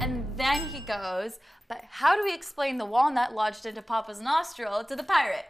And then he goes, But how do we explain the walnut lodged into Papa's nostril to the pirate?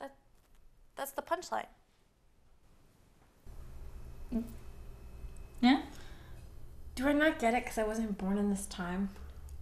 That, that's the punchline. Yeah? Do I not get it because I wasn't born in this time?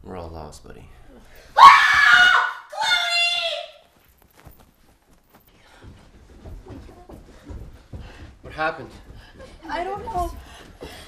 We're all lost, buddy. Happened? I don't know.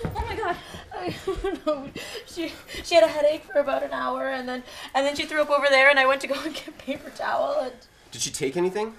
Oh my god. I don't know. She she had a headache for about an hour and then and then she threw up over there and I went to go and get paper towel and Did she take anything?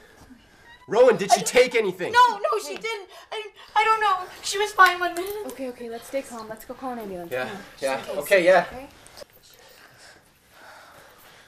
Rowan, did she take anything? No, no, she didn't. I I don't know. She was fine one minute. Okay, okay, let's stay calm. Let's go call an ambulance. Yeah, Come on. yeah, okay, yeah. Okay?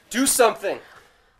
Do something.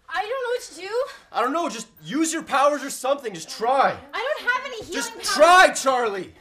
I don't know what to do. I don't know, just use your powers or something. Just try. Just powers. try, Charlie.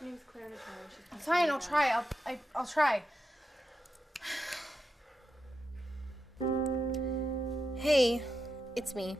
Her name's Clara Notaro. Fine, I'll try. I'll I, I'll try. Hey, it's me.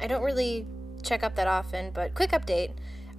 I don't really check up that often, but quick update.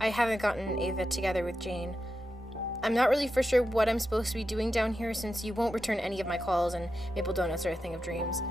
I haven't gotten Ava together with Jane. I'm not really for sure what I'm supposed to be doing down here since you won't return any of my calls and Maple Donuts are a thing of dreams.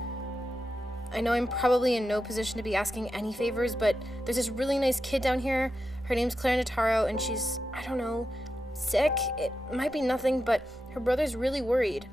I know I'm probably in no position to be asking any favors, but there's this really nice kid down here. Her name's Clara Notaro, and she's, I don't know, sick. It might be nothing, but her brother's really worried.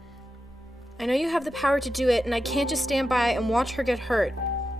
I know you have the power to do it, and I can't just stand by and watch her get hurt.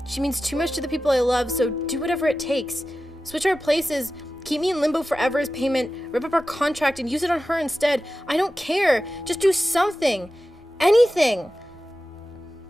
She means too much to the people I love, so do whatever it takes. Switch our places, keep me in limbo forever as payment, rip up our contract, and use it on her instead. I don't care. Just do something. Anything.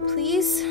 Please?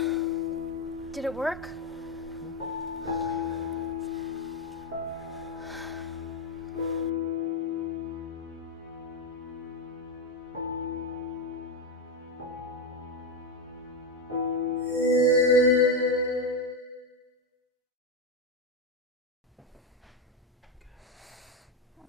Did it work?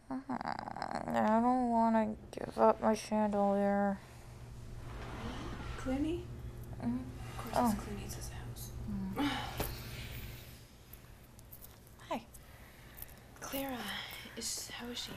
I don't want to give up my chandelier. Clooney? Of course, it's oh. Clooney's his house. Hi. Clara, is how is she?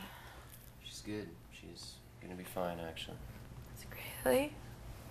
She's good. She's gonna be fine, actually. Really?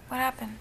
What happened?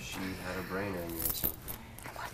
She had a brain aneurysm. What?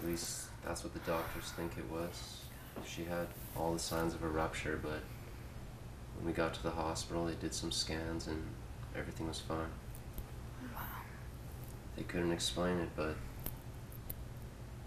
At least that's what the doctors think it was. She had all the signs of a rupture, but when we got to the hospital, they did some scans and everything was fine. They couldn't explain it, but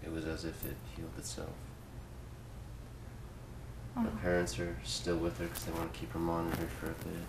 it was as if it healed itself. My parents are still with her because they want to keep her monitored for a bit.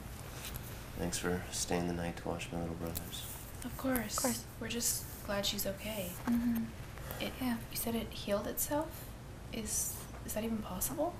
Thanks for staying the night to watch my little brothers. Of course. Of course. We're just glad she's okay. Mm-hmm. It, Yeah. You said it healed itself? Is is that even possible?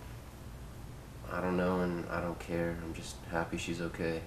I don't know and I don't care. I'm just happy she's okay.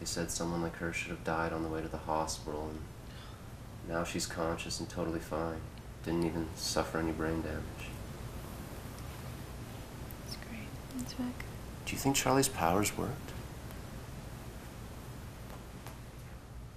They said someone like her should have died on the way to the hospital, and now she's conscious and totally fine. Didn't even suffer any brain damage. That's great. It's back. Do you think Charlie's powers worked?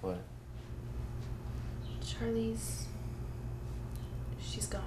What? Charlie's. She's gone.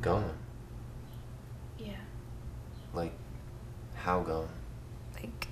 Gone. Yeah. Like, how gone? Like,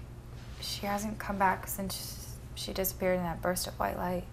she hasn't come back since she disappeared in that burst of white light.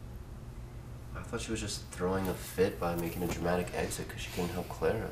I thought she was just throwing a fit by making a dramatic exit because she couldn't help Clara.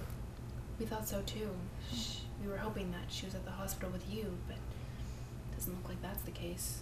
We thought so too. Sh we were hoping that she was at the hospital with you, but it doesn't look like that's the case.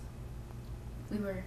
We were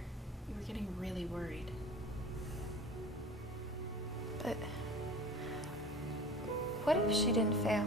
we were getting really worried. But what if she didn't fail?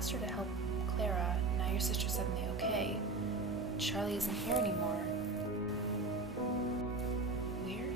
Asked her to help Clara, now your sister's suddenly okay. Charlie isn't here anymore. Weird?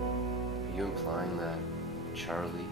Are you implying that Charlie,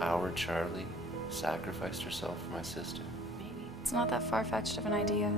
our Charlie, sacrificed herself for my sister? Maybe. it's not that far fetched of an idea.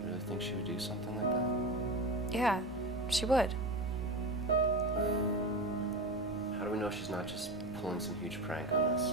You really think she would do something like that? Yeah, she would. How do we know she's not just pulling some huge prank on us?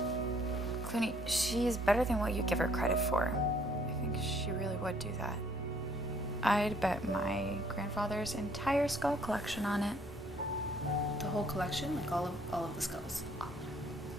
Clooney, she is better than what you give her credit for. I think she really would do that. I'd bet my grandfather's entire skull collection on it. The whole collection, like all of all of the skulls.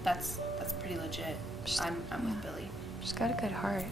That's that's pretty legit. I'm I'm with Billy. She's got a good heart.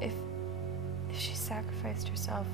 If if she sacrificed herself,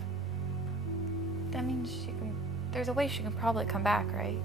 that means she can. There's a way she can probably come back, right?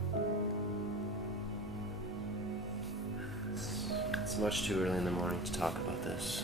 It's much too early in the morning to talk about this.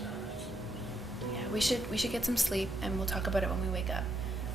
Yeah, we should we should get some sleep and we'll talk about it when we wake up.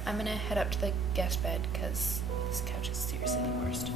I'm gonna head up to the guest bed because this couch is seriously the worst.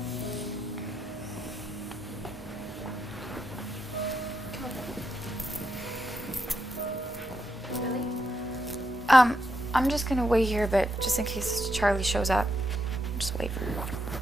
Come on. Lily. Um, I'm just gonna wait here, but just in case Charlie shows up, just wait for her.